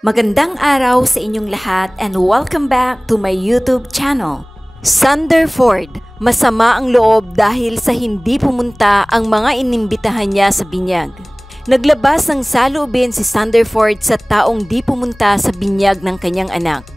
Magandang araw sa inyong lahat and welcome back to my YouTube channel. Sanderford, masama ang loob dahil sa hindi pumunta ang mga inimbitahan niya sa binyag. Naglabas ng saloobin si Sanderford sa taong di pumunta sa binyag ng kanyang anak.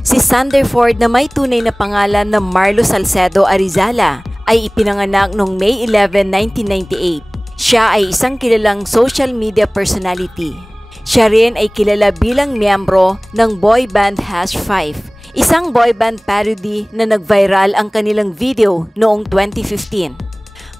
Si Sanderford na may tunay na pangalan na Marlo Salcedo Arizala ay ipinanganak noong May 11, 1998. Siya ay isang kilalang social media personality. Siya rin ay kilala bilang miyembro ng boy band Hash 5, isang boy band parody na nag-viral ang kanilang video noong 2015.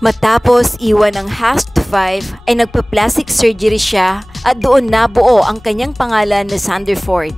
Matapos iwan ang Hash 5 ay nagpa-plastic surgery siya at doon nabuo ang kanyang pangalan na Sanderford.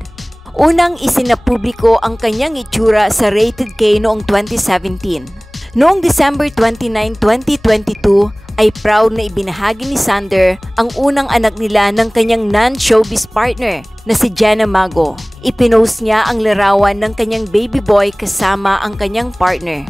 Unang isinapubliko ang kanyang itsura sa Rated K noong 2017. Noong December 29, 2022 ay proud na ibinahagi ni Sander ang unang anak nila ng kanyang non-showbiz partner na si Jenna Mago. Ipinost niya ang larawan ng kanyang baby boy kasama ang kanyang partner.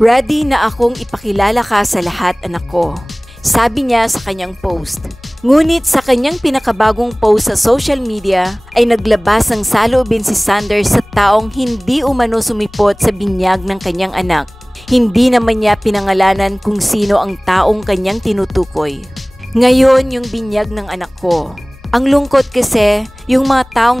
Ready na akong ipakilala ka sa lahat anak ko. Sabi niya sa kanyang post. Ngunit sa kanyang pinakabagong post sa social media ay naglabas ng saloobin si Sander sa taong hindi umano sumipot sa binyag ng kanyang anak. Hindi naman niya pinangalanan kung sino ang taong kanyang tinutukoy. Ngayon yung binyag ng anak ko. Ang lungkot kasi, yung mga taong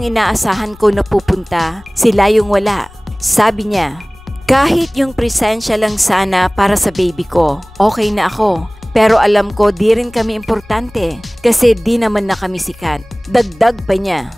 inaasahan ko na pupunta, sila yung wala. Sabi niya, kahit yung presensya lang sana para sa baby ko, okay na ako. Pero alam ko di rin kami importante kasi di naman na kami sikat. Dagdag pa niya.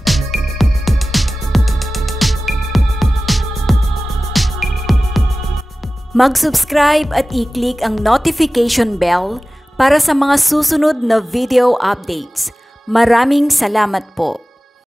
Mag-subscribe at i-click ang notification bell para sa mga susunod na video updates. Maraming salamat po.